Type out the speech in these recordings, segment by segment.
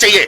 चाहिए।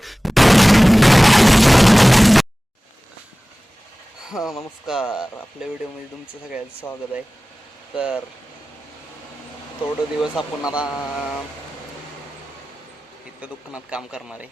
हा नमस्कार. आपल्या व्हिडिओमध्ये तुमचं सगळ्यांचं स्वागत आहे. तर थोडं दिवस आपण आता इथं दुकानात काम करणार आहे.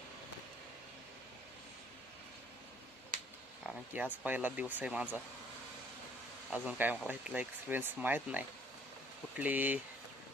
कारण की आज पहिला दिवस आहे माझा. अजून काय मला इथला एक्सपिरियन्स माहीत नाही. कुठली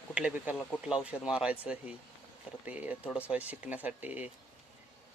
कुठल्या पिकाला कुठलं औषध मारायचं हे. तर ते थोडंसं शिकण्यासाठी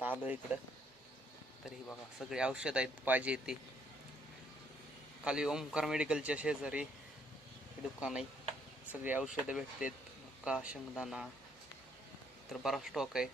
आता आलो इकडं. तर बघा सगळे औषध आहेत पाहिजे ते. खाली ओमकार मेडिकलच्या शेजारी दुकान आहे सगळी औषधं भेटतात. का शेंगदाणा. तर बरा स्टॉक आहे.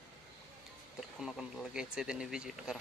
तर कोणाकोणाला घ्यायचं आहे त्यांनी विजिट करा.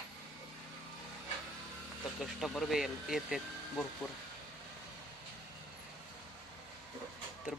तर कस्टमर बी येतात भरपूर. तर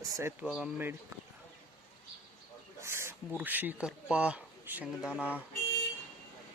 असं बघा मेडिकल बुरशी करपा शेंगदाणा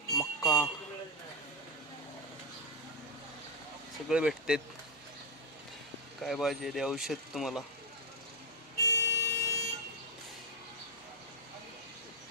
मक्का. सगळे भेटते काय पाहिजे ते औषध तुम्हाला?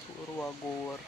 पूर्वा गोवर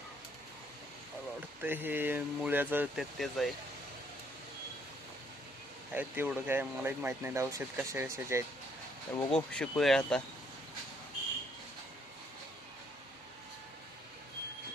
मला वाटतं हे मुळ्याचं ते तेच आहे. आहे तेवढं काय मलाही माहीत नाही ते औषध कशा कशाचे आहेत. तर बघू शिकूया आता.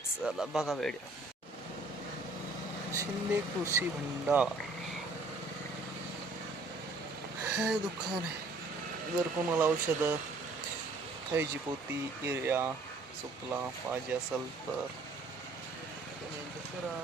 चला बघा व्हिडिओ शिंदे कृषी भंडार हे दुकान आहे जर कोणाला औषधं खायची पोती एरिया सुपला पाहिजे असेल तर करा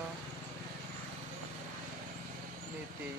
नेते